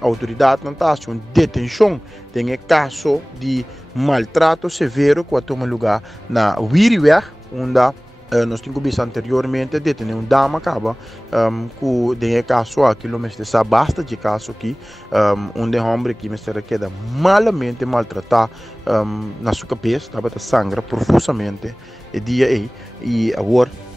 autoridade não está uma detenção tem caso de maltrato severo que toma lugar na Wiriwer, onde eh, uh, nós tínhamos visto anteriormente detém uma dama acaba ehm, um, que tem caso aqui no mês de basta de caso aqui ehm, um, onde homem que mestre queda malamente maltratado um, ehm, na sua cabeça estava sangra profusamente e dia aí e agora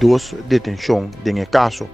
dois detenção tem caso.